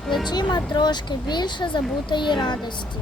плечима трошки більше забутої радості.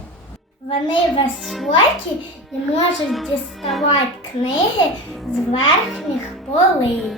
Вони високі і можуть діставати книги з верхніх полей.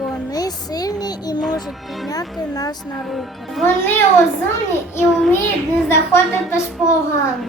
Вони сильні і можуть підняти нас на руки. Вони розумні і вміють не заходити з поганки.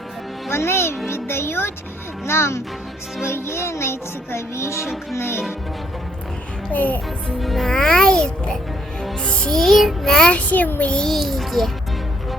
Вони віддають нам свої найцікавіші книги. Ви знаєте всі наші мрії.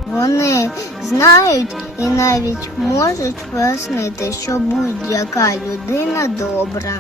Вони знають і навіть можуть пояснити, що будь-яка людина добра.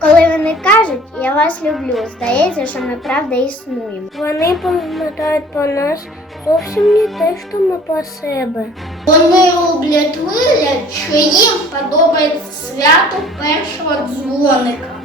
Коли вони кажуть, я вас люблю, здається, що ми правда існуємо. Вони пам'ятають про нас зовсім не те, що ми про себе. Вони роблять вигляд, що їм подобається свято першого дзвоника.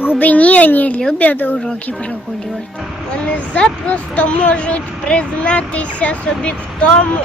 В глибині вони люблять уроки прогулювати. Вони запросто можуть признатися собі в тому,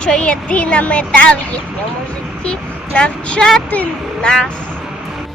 що єдина мета в їхньому житті навчати нас.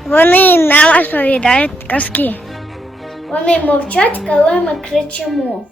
Вони нам розповідають казки. Вони мовчать, коли ми кричимо.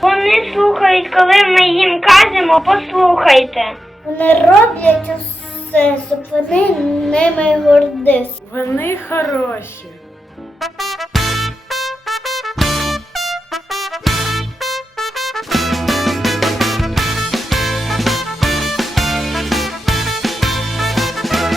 Вони слухають, коли ми їм кажемо, послухайте. Вони роблять усе, щоб вони ними гордилися. Вони хороші.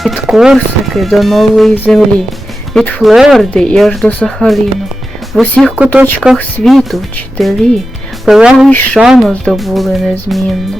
Від Корсаки до нової землі, від Флориди і аж до Сахаліну. В усіх куточках світу вчителі повагу й шану здобули незмінну.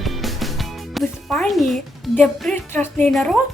В Іспанії, де пристрасний народ,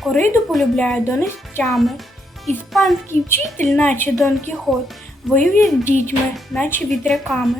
кориду полюбляє донестями. Іспанський вчитель, наче Дон Кіхот, воює з дітьми, наче вітряками.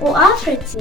У Африці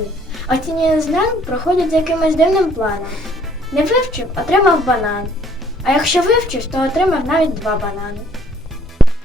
оцінює знань проходять з якимось дивним планом. Не вивчив, отримав банан. А якщо вивчиш, то отримав навіть два банани.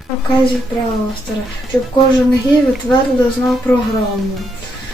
Оказі правило старе, щоб кожен гіві твердо знав програму.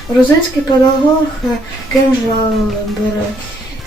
Грузинський педагог е, кинжал бере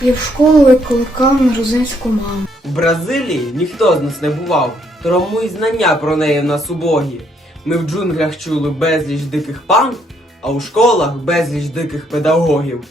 і в школу викликав грузинську маму. У Бразилії ніхто з нас не бував, тому й знання про неї в нас убогі. Ми в джунглях чули безліч диких панд, а у школах безліч диких педагогів.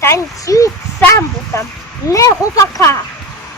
Танцюють самбу там, не гупака.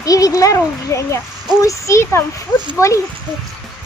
І від народження усі там футболісти.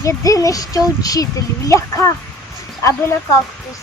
Єдине, що учителів ляка, аби на кактус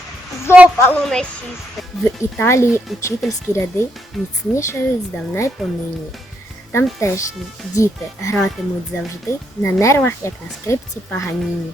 з опалу не сісти. В Італії учительські ряди міцнішають здавна й понині. Тамтешні діти гратимуть завжди на нервах, як на скрипці Паганіні.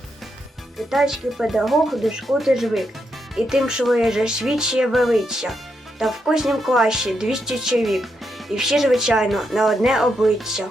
Китайський педагог до шкоди звик, і тим швидше свідчує величчя. Та в кожнім класі 200 чоловік, і всі, звичайно, на одне обличчя.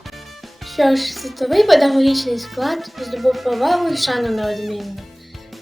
Що ж, світовий педагогічний склад здобув повагу і шану неодмінну.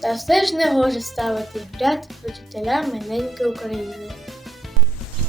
Та все ж не гоже ставити в ряд вчителя неньки України.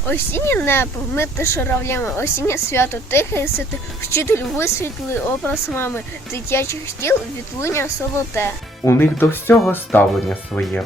Осіннє небо вмите шуравлями, осіннє свято тихе і сите, вчитель висвітли образ мами, дитячих стіл відлуння солоте. У них до всього ставлення своє.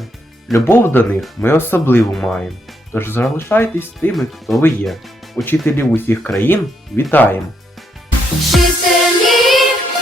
Любов до них ми особливу маємо. Тож залишайтесь тими, хто ви є. Учителів усіх країн. Вітаємо! Вчителі,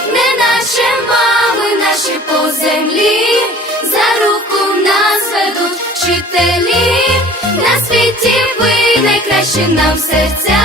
не наші мами наші по землі, за руку нас ведуть вчителі, на світі ви найкращі нам серця,